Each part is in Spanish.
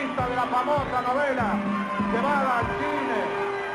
de la famosa novela llevada al cine,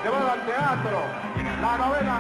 llevada al teatro, la novela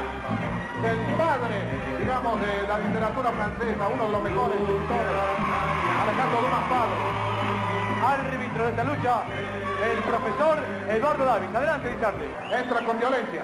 del padre, digamos, de la literatura francesa, uno de los mejores escritores, Alejandro Dumas Padre. Árbitro de esta lucha, el profesor Eduardo David. Adelante, Guillermo. Entra con violencia.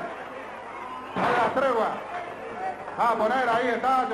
A la tregua. A poner ahí está,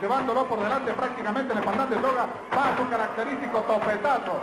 llevándolo por delante prácticamente el espaldar de droga. Va a su característico topetazo.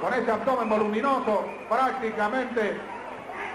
Con ese abdomen voluminoso, prácticamente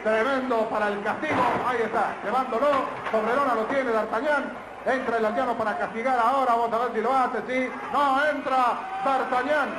tremendo para el castigo. Ahí está, llevándolo. Sobre lona lo tiene D'Artagnan. Entra el aldeano para castigar ahora. Vamos a ver si lo hace. Sí. No, entra D'Artagnan.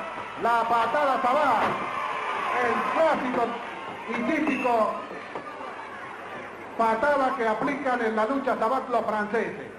La patada Sabá. El clásico y típico patada que aplican en la lucha Sabat los franceses.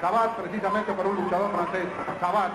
Sabat precisamente por un luchador francés, Sabat,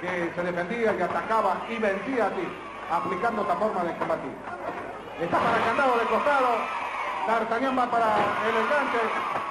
que se defendía y atacaba y vencía así, aplicando esta forma de combatir. Está para el candado de costado, D'Artagnan va para el enganche,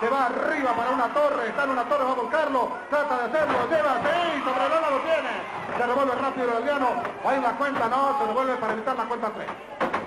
se va arriba para una torre, está en una torre, va a buscarlo, trata de hacerlo, lleva, sí, sobre lona lo tiene, se revuelve rápido el aldeano, hay una cuenta, no, se revuelve para evitar la cuenta 3.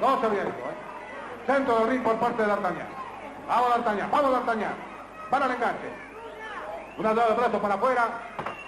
No se ¿eh? Centro del ring por parte de D'Artagnan. Vamos D'Artagnan, vamos D'Artagnan, para el enganche. Una llave de brazo para afuera,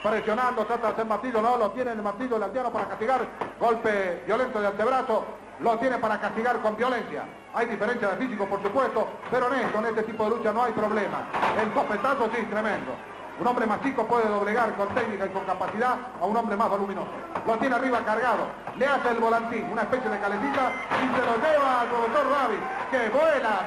presionando, trata de hacer martillo, no, lo tiene el martillo el aldeano para castigar, golpe violento de antebrazo, lo tiene para castigar con violencia. Hay diferencia de físico, por supuesto, pero en esto, en este tipo de lucha no hay problema. El copetazo sí, tremendo. Un hombre más chico puede doblegar con técnica y con capacidad a un hombre más voluminoso. Lo tiene arriba cargado, le hace el volantín, una especie de calecita y se lo lleva al profesor David, que vuela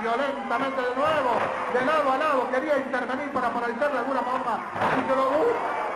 violentamente de nuevo, de lado a lado, quería intervenir para paralizar de alguna forma. Y se lo...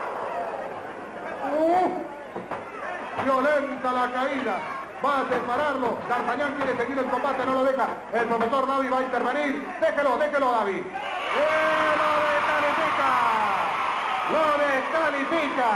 la caída va a separarlo. D'Artagnan quiere seguir el combate, no lo deja. El profesor David va a intervenir. Déjelo, déjelo, David. ¡Eh, lo descalifica! ¡Lo descalifica!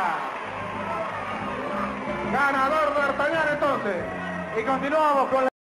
Ganador D'Artagnan entonces. Y continuamos con la...